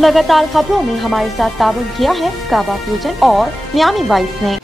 लगातार खबरों में हमारे साथ ताबन किया है काबा फ्यूजन और मियामी वाइस ने।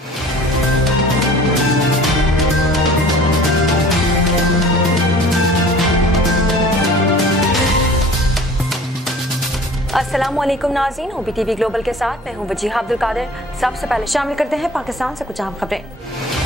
असलम नाजीन ओ टीवी ग्लोबल के साथ, मैं हूँ वजीहा अब्दुल कादिर। सबसे पहले शामिल करते हैं पाकिस्तान से कुछ आम खबरें।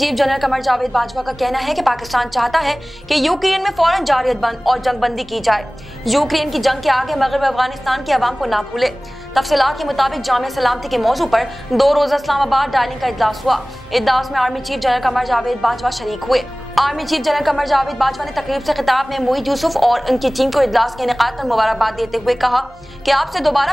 चीफ जनरल कमर जावेद बाजवा का कहना है कि पाकिस्तान चाहता है कि यूक्रेन में फ़ौरन जारियत बंद और जंगबंदी की जाए। यूक्रेन की जंग के आगे मगरब अफ़गानिस्तान की आवाम को ना भूले। तफसीत के मुताबिक जाम सलामती के मौजू पर दो रोजा इस्लामाबाद डायलिंग का इजलास हुआ। इजलास में army chief general Qamar Javed Bajwa शरीक हुए। Army chief general Qamar Javed Bajwa ने तकरीब से खिताब में मोईद यूसुफ और उनकी टीम को इजलास के इनका पर मुबारकबाद देते हुए कहा कि आपसे दोबारा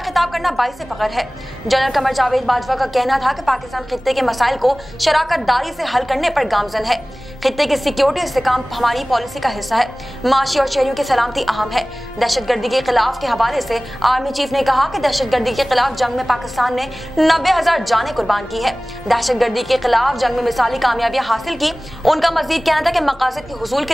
खिताब करना बाईस फखर है। जनरल कमर जावेद बाजवा का कहना था कि पाकिस्तान खत्े के मसाइल को शराकत दारी से हल करने पर गामजन है। खत्े की सिक्योरिटी इस्तेकाम हमारी पॉलिसी का हिस्सा है। माशी और शहरियों की सलामती अहम है। दहशत गर्दी के खिलाफ के हवाले से आर्मी चीफ ने कहा कि दहशत गर्दी के खिलाफ जंग में पाकिस्तान ने नब्बे हज़ार जाने कुर्बान की है। दहशत गर्दी के खिलाफ जंग में मिसाली कामयाबियाँ हासिल की, उनका मजीद कहना था कि मकासद के हसूल के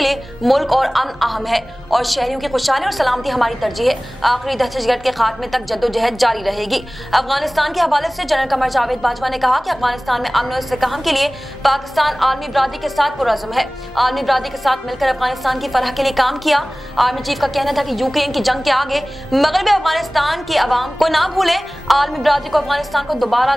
लिए मुल्क और अमन अहम है और शहरियों की खुशहाली और सलामती हमारी तरजीह है। आखिरी दहशतगर्द के खात्मे तक जद्दोजहद जारी रहेगी। अफ़गानिस्तान के हवाले से जनरल कमर जावेद बाजवा ने कहा कि अफ़गानिस्तान में अमन और इसकाम के लिए पाकिस्तान आर्मी बरादरी के साथ पुरजम है। आर्मी बरादरी के साथ मिलकर अफ़गानिस्तान की फरह के लिए काम किया। आर्मी चीफ का कहना था कि यूक्रेन की जंग के आगे मगरब अफ़गानिस्तान की आवाम को ना भूले। आर्मी बरादरी को अफ़गानिस्तान को दोबारा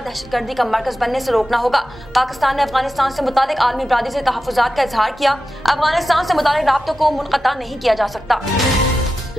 दहशतगर्दी का मरकज बनने से रोकना होगा। पाकिस्तान ने अफ़गानिस्तान से मुताबिक आर्मी बरादरी से तहफात का इजहार किया। अफ़गानिस्तान से मुतालिक रबतों को मुनता नहीं किया जा सकता।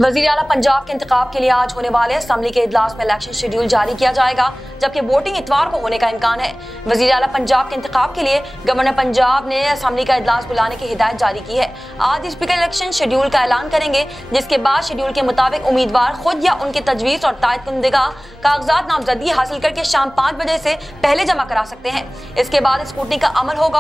वज़ीर अला पंजाब के इंतब के लिए आज होने वाले असम्बली के इजलास में इलेक्शन शेड्यूल जारी किया जाएगा, जबकि वोटिंग इतवार को होने का इम्कान है। वज़ीर अला पंजाब के इंतब के लिए गवर्नर पंजाब ने असम्बली का इजलास बुलाने की हिदायत जारी की है। आज स्पीकर इलेक्शन शेड्यूल का ऐलान करेंगे, जिसके बाद शेड्यूल के मुताबिक उम्मीदवार खुद या उनके तजवीज और तायद कुंदगा कागजात नामजदगी हासिल करके शाम पाँच बजे से पहले जमा करा सकते हैं। इसके बाद स्कूटनी का अमल होगा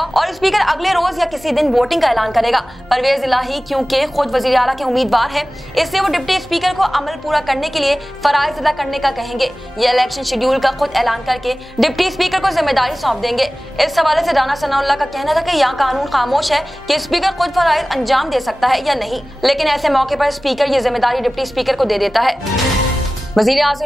और स्पीकर अगले रोज या किसी दिन वोटिंग का ऐलान करेगा। परवेज इलाही, क्योंकि खुद वजी अला के उम्मीदवार है, इससे वो डिप्टी स्पीकर को अमल पूरा करने के लिए फराइज अदा करने का कहेंगे। ये इलेक्शन शेड्यूल का खुद ऐलान करके डिप्टी स्पीकर को ज़िम्मेदारी सौंप देंगे। इस हवाले से राना सनाउल्ला का कहना था कि यहाँ कानून खामोश है कि स्पीकर खुद फराइज अंजाम दे सकता है या नहीं, लेकिन ऐसे मौके पर स्पीकर ये ज़िम्मेदारी डिप्टी स्पीकर को दे देता है। वज़ीर अजम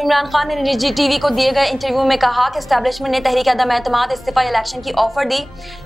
इमरान खान ने निजी टीवी को दिए गए इंटरव्यू में कहा कि स्टैब्लिशमेंट ने तहरीक अदम एतमाद इस्तीफा इलेक्शन की ऑफ़र दी।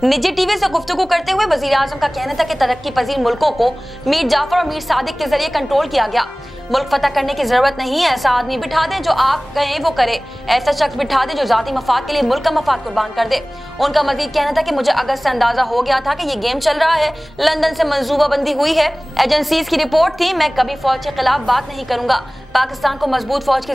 निजी टीवी से गुफ्तु करते हुए वजी अजम का कहना था कि तरक्की पजीर मुल्कों को मीर जाफ़र और मीर सादिक के ज़रिए कंट्रोल किया गया। मुल्क फतह करने की ज़रूरत नहीं है। ऐसा आदमी बिठा दे जो आप कहें, वो करे। ऐसा शख्स बिठा दे जो जाती मफाद के लिए मुल्क का मफाद कुर्बान कर दे। उनका मजीद कहना था कि मुझे अगस्त से अंदाज़ा हो गया था कि ये गेम चल रहा है। लंदन से मंसूबाबंदी हुई है। एजेंसीज की रिपोर्ट थी, मैं कभी फौज के खिलाफ बात नहीं करूँगा। पाकिस्तान को मज़बूत फौज की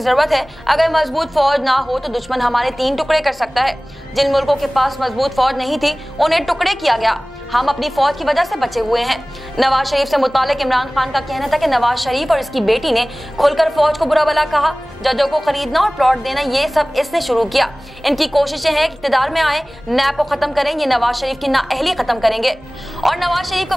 ज़रूरत है। अगर मज़बूत फौज ना हो तो दुश्मन हमारे तीन टुकड़े कर सकता है। जिन मुल्कों के पास मज़बूत फौज नहीं थी, उन्हें टुकड़े किया गया। हम अपनी फौज की वजह से बचे हुए हैं। नवाज़ शरीफ से मुतालिक इमरान खान का कहना था कि नवाज़ शरीफ और इसकी बेटी ने खुलकर फौज को बुरा भला कहा। जजों को खरीदना और प्लॉट देना, ये सब इसने शुरू किया। इनकी कोशिशें हैं कि इकतदार में आए, नैप को खत्म करें, ये नवाज़ शरीफ की नाअहली खत्म करेंगे और नवाज़ शरीफ को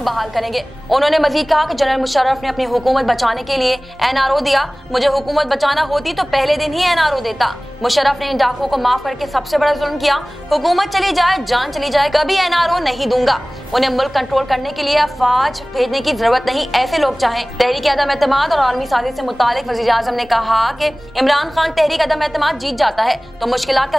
बहाल करेंगे। उन्होंने मजीद कहा कि जनरल मुशर्रफ ने अपनी हुकूमत बचाने के लिए एनआरओ दिया। मुझे हुकूमत बचाना होती तो पहले दिन ही एनआरओ देता। मुशर्रफ ने इन डाकुओं को माफ़ करके सबसे बड़ा जुल्म किया। हुकूमत चली जाए, जान चली जाए, कभी एनआरओ नहीं दूँगा। उन्हें मुल्क कंट्रोल करने के लिए अफवाज भेजने की ज़रूरत नहीं, ऐसे लोग चाहें। तहरीक अदम एतम और आलमी साजिश से मुतालिक वजी अजम ने कहा कि इमरान खान तहरीक अदम एतम जीत जाता है तो मुश्किल का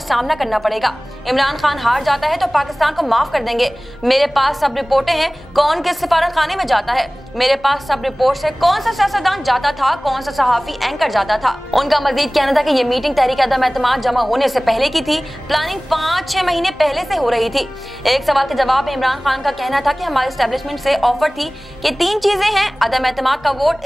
सामना करना पड़ेगा। इमरान खान हार जाता है तो पाकिस्तान को माफ़ कर देंगे। मेरे पास सब रिपोर्टें हैं, कौन किस सिफारत खाने में जाता है? मेरे पास सब रिपोर्ट है, कौन सा सियासतदान जाता था, कौन सा सहाफी एंकर जाता था? उनका मजीद कहना था कि ये मीटिंग तहरीक अदम एतम जमा होने से पहले की थी प्लानिंग पाँच छह महीने पहले से हो रही थी। एक सवाल के जवाब में इमरान खान का कहना था कि हमारे स्टैब्लिशमेंट से ऑफ़र थी कि तीन चीज़ें हैं, अदम एतम का वोट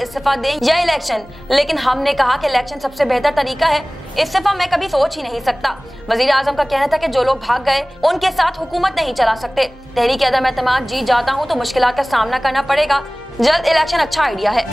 इस्तीफा दें या इलेक्शन लेकिन हमने कहा कि इलेक्शन सबसे बेहतर तरीका है। इस्तीफा मैं कभी सोच ही नहीं सकता। वज़ीर आज़म का कहना था कि जो लोग भाग गए, उनके साथ हुकूमत नहीं चला सकते। तहरीक अदम एतम जीत जाता हूँ तो मुश्किल का सामना करना पड़ेगा। जल्द इलेक्शन अच्छा आइडिया है।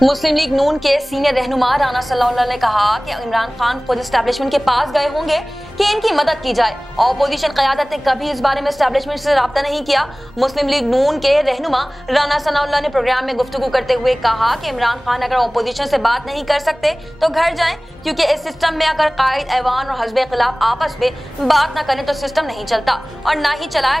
मुस्लिम लीग नून के सीनियर रहनुमा राना सल्लल्लाहु ने कहा कि इमरान खान खुद स्टैब्लिशमेंट के पास गए होंगे। कि इनकी मदद की जाए। ऑपोजिशन क्यादत ने कभी इस बारे में स्टैब्लिशमेंट से रब्ता नहीं किया। मुस्लिम लीग नून के रहनुमा राना सनाउल्ला ने प्रोग्राम में गुफ्तु करते हुए कहा कि इमरान खान अगर ऑपोजिशन से बात नहीं कर सकते तो घर जाएँ, क्योंकि इस सिस्टम में अगर कायद, ऐवान और हजब खिलाफ आपस में बात ना करें तो सिस्टम नहीं चलता और ना ही चलाया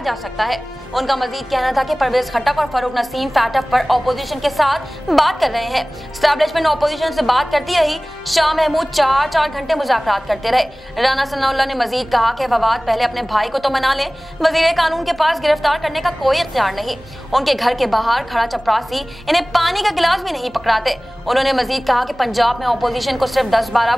जा सकता है। उनका मजीद कहना था कि परवेज खट्टक और फरूक नसीम फैटफ पर ऑपोजिशन के साथ बात कर रहे हैं। स्टैब्लिशमेंट ऑपोजिशन से बात करती रही, शाह महमूद चार चार घंटे मुजाकर करते रहे। राना सनाउल्ला ने मजीद कहा कि फवाद पहले अपने भाई को तो मना लें। वज़ीर कानून के पास गिरफ़्तार करने का कोई इख्तियार नहीं। उनके घर के बाहर खड़ा चपरासी इन्हें पानी का गिलास भी नहीं पकड़ाते। उन्होंने मजीद कहा कि पंजाब में अपोजिशन को सिर्फ़ दस बारह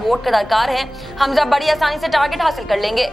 वोट का दरकार है। हमजा बड़ी आसानी से टारगेट हासिल कर लेंगे।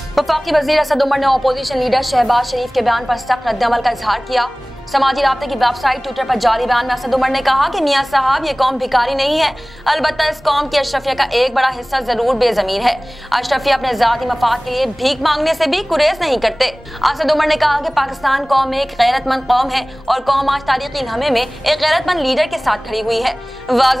वफाकी वज़ीर असद उमर ने अपोजिशन लीडर शहबाज शरीफ के बयान पर सख्त रद्दमल का इजहार किया। समाजी रबते की वेबसाइट ट्विटर पर जारी बयान में असद उमर ने कहा कि मियाँ साहब, ये कौम भिकारी नहीं है। अलबत्त इस कौम की अशरफिया का एक बड़ा हिस्सा ज़रूर बेजमीन है। अशरफिया अपने जाती मफाद के लिए भीख मांगने से भी कुरेज नहीं करते। असद उमर ने कहा कि पाकिस्तान कौम एक गैरतमंद कौम है और कौम आज तारीखी लम्हे में एक गैरतमंद लीडर के साथ खड़ी हुई है। वाज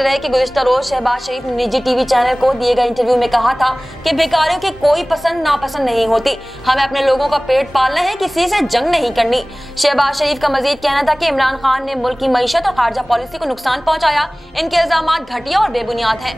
है की गुजशत रोज शहबाज शरीफ ने निजी टीवी चैनल को दिए गए इंटरव्यू में कहा था कि भिकारियों की कोई पसंद नापसंद नहीं होती। हमें अपने लोगों का पेट पालना है, किसी से जंग नहीं करनी। शहबाज शरीफ का मजीद कहना था कि इमरान खान ने मुल्क की मीशत और खारजा पॉलिसी को नुकसान पहुँचाया। इनके इल्ज़ाम घटिया और बेबुनियाद हैं।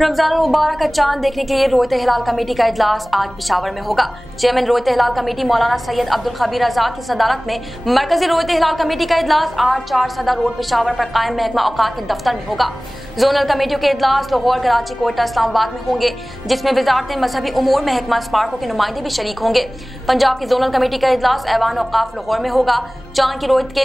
रमज़ान मुबारक का चाँद देखने के लिए रोहित हिलाल कमेटी का इजलास आज पिशावर में होगा। चेयरमैन रोहित हिलाल कमेटी मौलाना सैयद अब्दुल खबीर आज़ाद की सदारत में मरकजी रोहित हिलाल कमेटी का इजलास आज चार सदा रोड पिशावर पर कायम महकमा औकात के दफ्तर में होगा। जोनल कमेटियों के इजलास, लाहौर, कराची कोयटा इस्लामाबाद में होंगे, जिसमें वजारत मजहबी उमूर महकमा स्पार्को के नुमाइंदे भी शरीक होंगे। पंजाब की जोनल कमेटी का इजलास ऐवान औकाफ लाहौर में होगा। चाँद की रोहित के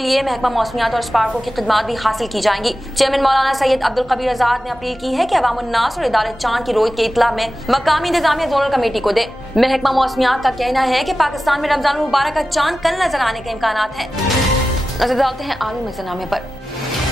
लिए महकमा मौसमियात और स्पार्को की खदमात भी हासिल की जाएँगी। चेयरमैन मौलाना सैयद अब्दुल कबीर आज़ाद ने अपील की है कि अवामनास और इदारे चाँद की रोहित के इतला में मकामी इंतजामिया जोनल कमेटी को दे। महकमा मौसमियात का कहना है की पाकिस्तान में रमज़ान मुबारक का चाँद कल नज़र आने के इम्कान है। नज़र डालते हैं आलमी मंजरनामे पर।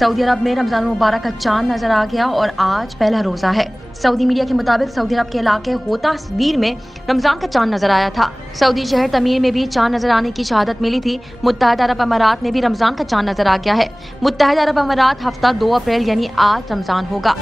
सऊदी अरब में रमज़ान मुबारक का चाँद नज़र आ गया और आज पहला रोजा है। सऊदी मीडिया के मुताबिक सऊदी अरब के इलाके होता वीर में रमज़ान का चाँद नज़र आया था। सऊदी शहर तमीर में भी चाँद नज़र आने की शहादत मिली थी। मुतहद अरब अमारात में भी रमज़ान का चाँद नज़र आ गया है। मुतहद अरब अमारात हफ़्ता दो अप्रैल यानी आज रमज़ान होगा।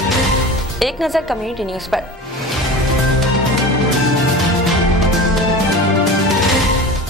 एक नज़र कम्युनिटी न्यूज़ पर।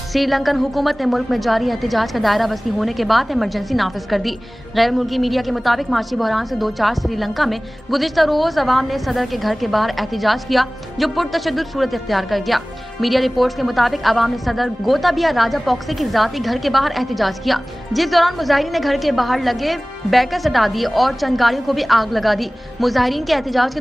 श्रीलंकन हुकूमत ने मुल्क में जारी एहतजाज का दायरा बस्ती होने के बाद इमरजेंसी नाफिज कर दी। गैर मुल्की मीडिया के मुताबिक माशी बहरान से दो चार श्रीलंका में गुजशत रोज अवाम ने सदर के घर के बाहर एहतजाज किया, जो पुरतशद सूरत इख्तियार कर गया। मीडिया रिपोर्ट के मुताबिक अवाम ने सदर गोताबिया राजा पॉक्से की जाती घर के बाहर एहतजाज किया, जिस दौरान मुजाहरी ने घर के बाहर लगे बैकर्स हटा दिए और चंद गाड़ियों को भी आग लगा दी। मुजाहरीन के एहतजाज के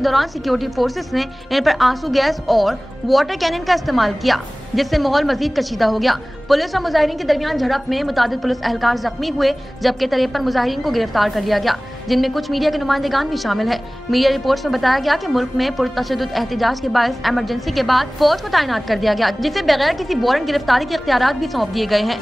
दौरान सिक्योरिटी फोर्सेस ने इन पर आँसू, गैस और वाटर कैनन का इस्तेमाल किया, जिससे माहौल मजीद कशीदा हो गया। पुलिस और मुजाहरीन के दरमियान झड़प में मुताद पुलिस एहलकार जख्मी हुए, जबकि तिरपन मुजाहरीन को गिरफ़्तार कर लिया गया, जिनमें कुछ मीडिया के नुमाइंदेगान भी शामिल है। मीडिया रिपोर्ट्स में बताया गया कि मुल्क में पुरतशद एहतजाज के बायस एमरजेंसी के बाद फौज को तैनात कर दिया गया, जिसे बगैर किसी वारंट गिरफ्तारी के अख्तियार भी सौंप दिए गए हैं।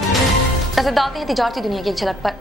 तजारती दुनिया की झलक पर।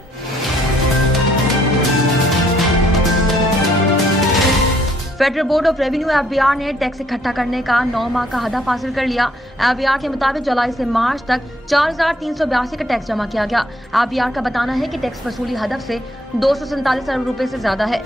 Federal board of revenue F ने टैक्स इकट्ठा करने का नौ माह का हदफ हासिल कर लिया। एफ़ के मुताबिक जुलाई से मार्च तक चार हज़ार तीन सौ बयासी का टैक्स जमा किया गया। एफ़ का बताना है कि टैक्स वसूली हदफ से दो सौ सैंतालीस अरब रुपए से ज़्यादा है।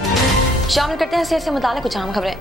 शामिल करते हैं से मुतालिक कुछ आम खबरें।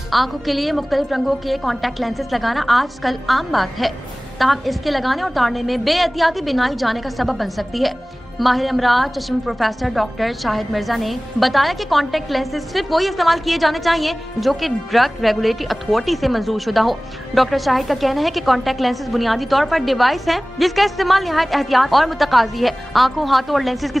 आँखों के लिए मुख्तलिफ़ रंगों के कॉन्टैक्ट लेंसेज लगाना आजकल आम बात है। ताहम इसके लगाने और तारने में बेहतियाती बिनाई जाने का सबब बन सकती है। माहिर अमराज, चश्म प्रोफेसर डॉक्टर शाहिद मिर्ज़ा ने बताया कि कॉन्टेक्ट लेंसेज सिर्फ़ वही इस्तेमाल किए जाने चाहिए जो कि ड्रग रेगुलेटरी अथॉरिटी से मंजूर शुदा हो। डॉक्टर शाहिद का कहना है कि कॉन्टेक्ट लेंसेज बुनियादी तौर पर डिवाइस है, जिसका इस्तेमाल नहायत एहतियात और मुतकाजी है। आँखों, हाथों और लेंसेज की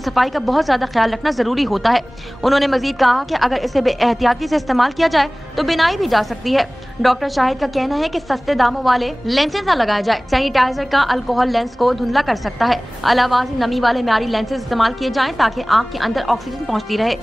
सफ़ाई का बहुत ज़्यादा ख्याल रखना ज़रूरी होता है। उन्होंने मजीद कहा की अगर इसे एहतियाती से इस्तेमाल किया जाए तो बिनाई भी जा सकती है। डॉक्टर शाहिद का कहना है की सस्ते दामों वाले लेंसेज न लगाया जाए। सैनिटाइजर का अल्कोहल लेंस को धुंधला कर सकता है। अलावा नमी वाले म्यारी लेंसेज इस्तेमाल किए जाएँ ताकि आँख के अंदर ऑक्सीजन पहुँचती रहे।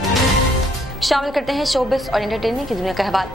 शामिल करते हैं शोबिस और एंटरटेनमेंट की दुनिया का हवाल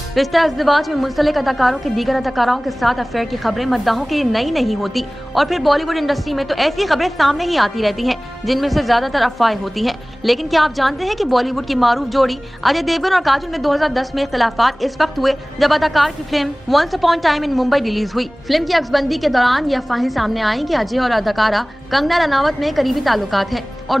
रिश्ता अजदवाज में मुंसलिक अदाकारों के दीगर अदाकाराओं के साथ अफेयर की खबरें मद्दाहों के लिए नई नहीं होती। और फिर बॉलीवुड इंडस्ट्री में तो ऐसी खबरें सामने ही आती रहती हैं, जिनमें से ज़्यादातर अफवाहें होती हैं। लेकिन क्या आप जानते हैं कि बॉलीवुड की मारूफ जोड़ी अजय देवगन और काजल में 2010 में इख्तलाफात इस वक्त हुए, जब अदाकार की film once upon time in Mumbai release हुई। फ़िल्म की अक्सबंदी के दौरान ये अफवाहें सामने आई की अजय और अदाकारा कंगना रनावत में करीबी ताल्लुक है और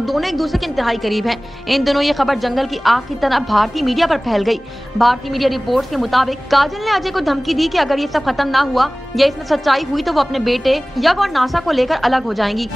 दोनों एक दूसरे के इंतहाई करीब हैं। इन दिनों ये खबर जंगल की आग की तरह भारतीय मीडिया पर फैल गई। भारतीय मीडिया रिपोर्ट्स के मुताबिक काजल ने अजय को धमकी दी कि अगर ये सब खत्म ना हुआ या इसमें सच्चाई हुई तो वो अपने बेटे यग और नासा को लेकर अलग हो जाएँगी।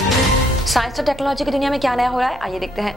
साइंस और टेक्नोलॉजी की दुनिया में क्या नया हो रहा है? आइए देखते हैं।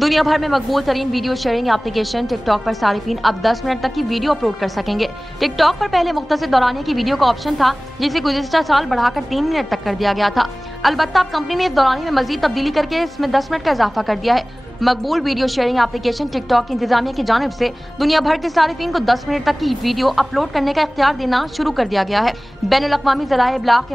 दुनिया भर में मकबूल तरीन वीडियो शेयरिंग एप्लीकेशन टिकटॉक पर सारिफिन अब 10 मिनट तक की वीडियो अपलोड कर सकेंगे। टिकटॉक पर पहले मुख्तर दौराने की वीडियो का ऑप्शन था जिसे गुजशत साल बढ़ाकर तीन मिनट तक कर दिया गया था। अलबत्त अब कंपनी ने इस दौरानी में मजीद तब्दीली करके इसमें दस मिनट का इजाफा कर दिया है। मकबूल वीडियो शेयरिंग एप्लीकेशन टिकटॉक की इंतजामिया की जानब से दुनिया भर के सारिफिन को 10 मिनट तक की वीडियो अपलोड करने का इख्तियार देना शुरू कर दिया गया है। बैन अवी जराए ब्लाक के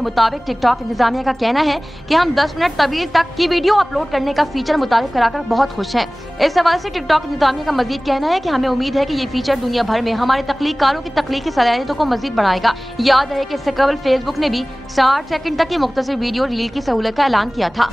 मुताबिक टिकटॉक इंतजामिया का कहना है की हम दस मिनट तवील तक की वीडियो अपलोड करने का फीचर मुतारफ कराकर बहुत खुश है। इस हवाले ऐसी टिकटॉक इंतजामिया का मजीद कहना है की हमें उम्मीद है की ये फीचर दुनिया भर में हमारे तकलीकारों की तकलीकी सलाहियतों को मजीद बढ़ाएगा। याद है की इससे कबल फेसबुक ने भी साठ सेकंड तक की मुख्तर वीडियो रील की सहूलत का ऐलान किया था।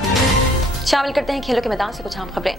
शामिल करते हैं खेलों के मैदान से कुछ आम खबरें।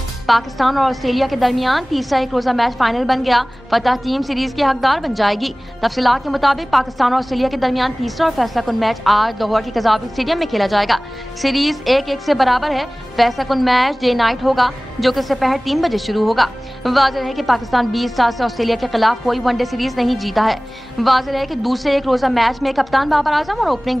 पाकिस्तान और ऑस्ट्रेलिया के दरमियान तीसरा एक रोजा मैच फाइनल बन गया। फतेह टीम सीरीज़ के हकदार बन जाएगी। तफसीत के मुताबिक पाकिस्तान और ऑस्ट्रेलिया के दरमियान तीसरा और फैसला कुन मैच आज लाहौर के कजाबी स्टेडियम में खेला जाएगा। सीरीज़ एक एक से बराबर है। फैसला कुन मैच डे नाइट होगा, जो कि दोपहर तीन बजे शुरू होगा। वाजह है कि पाकिस्तान 20 साल से ऑस्ट्रेलिया के खिलाफ कोई वनडे सीरीज़ नहीं जीता है। वाजह है कि दूसरे एक रोजा मैच में कप्तान बाबर आज़म और ओपनिंग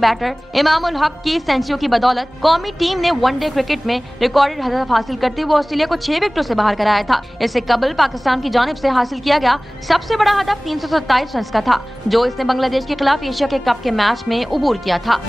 बैटर इमाम हक की सेंचुरी की बदौलत कौमी टीम ने वनडे क्रिकेट में रिकॉर्डेड हदफ हासिल करते हुए ऑस्ट्रेलिया को छह विकेटों से बाहर कराया था। इससे कबल पाकिस्तान की जानब से हासिल किया गया। सबसे बड़ा हदफ तीन रन का था जो इसने बांग्लादेश के खिलाफ एशिया के कप के मैच में उबूर किया था।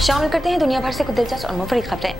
शामिल करते हैं दुनिया भर से कुछ दिलचस्प और मुफरी खबरें।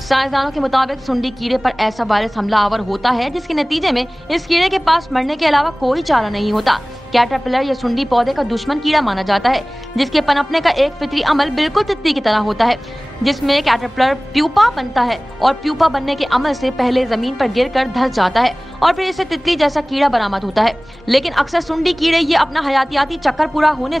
साइंसदानों के मुताबिक सुंडी कीड़े पर ऐसा वायरस हमला आवर होता है जिसके नतीजे में इस कीड़े के पास मरने के अलावा कोई चारा नहीं होता। कैटरपिलर या सुंडी पौधे का दुश्मन कीड़ा माना जाता है, जिसके पनपने का एक फितरी अमल बिल्कुल तितली की तरह होता है, जिसमें कैटरपिलर प्यूपा बनता है और प्यूपा बनने के अमल से पहले ज़मीन पर गिरकर धस जाता है और फिर इसे तितली जैसा कीड़ा बरामद होता है। लेकिन अक्सर सुंडी कीड़े ये अपना हयातियाती चक्कर पूरा होने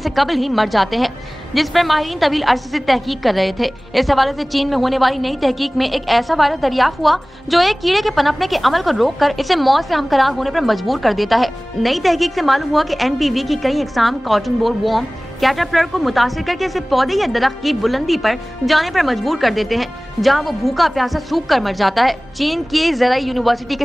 से कबल ही मर जाते हैं, जिस पर माहिरीन तवील अरसे से तहकीक कर रहे थे। इस हवाले से चीन में होने वाली नई तहकीक में एक ऐसा वायरस दरियाफ्त हुआ, जो एक कीड़े के पनपने के अमल को रोक कर इसे मौत से हमकरार होने पर मजबूर कर देता है। नई तहकीक से मालूम हुआ कि एनपीवी की कई एग्ज़ाम कॉटन बोर्ड वॉर्म कैटरपिलर को मुतासर करके इसे पौधे या दरख्त की बुलंदी पर जाने पर मजबूर कर देते हैं, जहाँ वो भूखा प्यासा सूख कर मर जाता है। चीन की जराई यूनिवर्सिटी के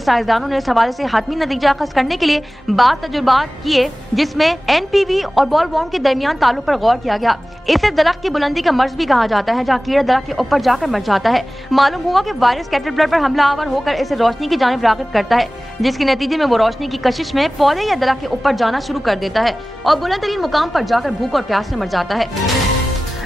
साइंसदानों ने इस हवाले से हाथमी नतीजा अखज करने के लिए बाद तजुर्बा किए, जिसमें एनपीवी और बॉल वॉर्म के दरमियान ताल्लुक पर गौर किया गया। इसे दरख्त की बुलंदी का मर्ज भी कहा जाता है, जहाँ कीड़ा दरख्त के ऊपर जाकर मर जाता है। मालूम हुआ की वायरस कैटरपिलर पर हमला आवर होकर इसे रोशनी की जानब रागिब करता है, जिसके नतीजे में वो रोशनी की कशिश में पौधे या दरख्त के ऊपर जाना शुरू कर देता है और बुलंद तरीन मुकाम पर जाकर भूख प्यास से मर जाता है।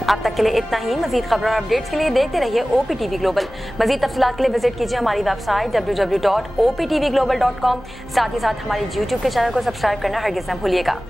अब तक के लिए इतना ही। मजीद खबर और अपडेट्स के लिए देखते रहिए O P T V global मजीद तफसलात के लिए विज़िट कीजिए हमारी website W W dot O P T V global dot com साथ ही साथ हमारे यूट्यूब के चैनल को सब्सक्राइब करना हर न भूलिएगा।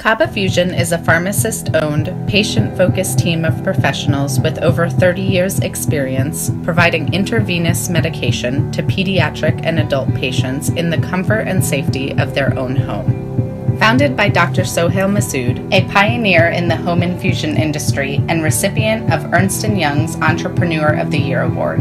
Kaba Fusion is a pharmacist owned, patient focused team of professionals with over 30 years' experience providing intravenous medication to pediatric and adult patients in the comfort and safety of their own home. Founded by Dr. Sohail Masood, a pioneer in the home infusion industry and recipient of Ernst & Young's Entrepreneur of the Year award,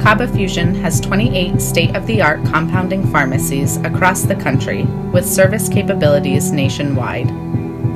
Kaba Fusion has 28 state of the art compounding pharmacies across the country with service capabilities nationwide.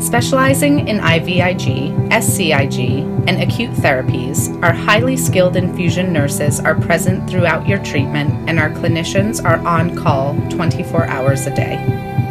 Specializing in IVIG, SCIG, and acute therapies, our highly skilled infusion nurses are present throughout your treatment and our clinicians are on call 24 hours a day.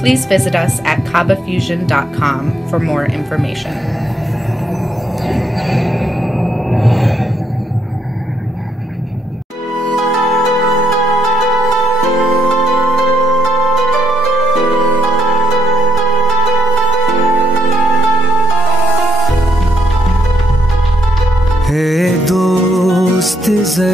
Please visit us at cabafusion.com for more information.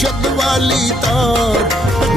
मुर्शद वाली तार।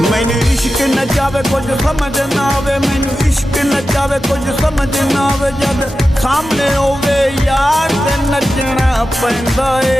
मैंने इश्क न जावे कुछ समझ ना आवे। मैंने इश्क न जावे कुछ समझ ना आवे। जब सामने होवे यार ते नचना पैंदा ए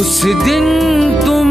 उस दिन तुम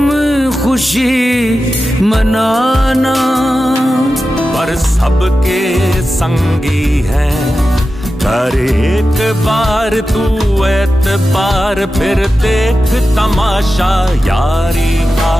खुशी मनाना पर सबके संगी हैं। कर एक बार तू एतबार फिर देख तमाशा यारी का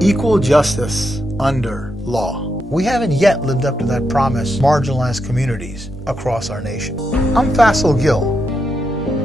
equal justice under law. We haven't yet lived up to that promise, marginalized communities across our nation. I'm Faisal Gill.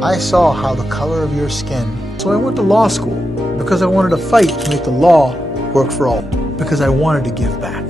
I saw how the color of your skin, so I went to law school because I wanted to fight to make the law work for all, because I wanted to give back.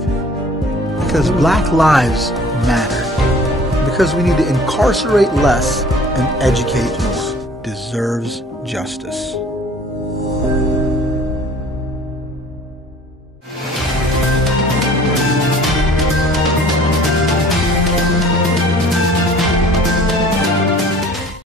Because black lives matter. Because we need to incarcerate less and educate more. Deserves justice.